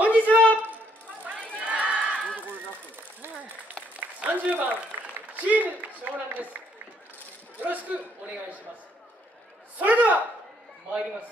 こんにちは。30番チーム湘南です。よろしくお願いします。それでは参ります。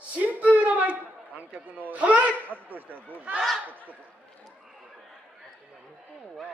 新風の舞。観客の構え数としてはどうですか向こうは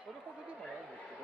それほどでもないんですけ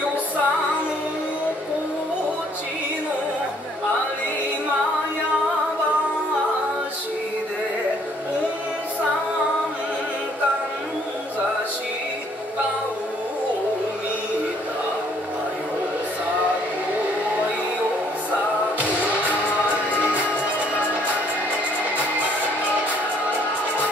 ど、よさの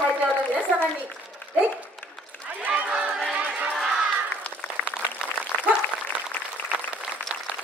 会場の皆様に、えい。は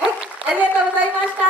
い、ありがとうございました。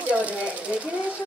以上でレギュレーション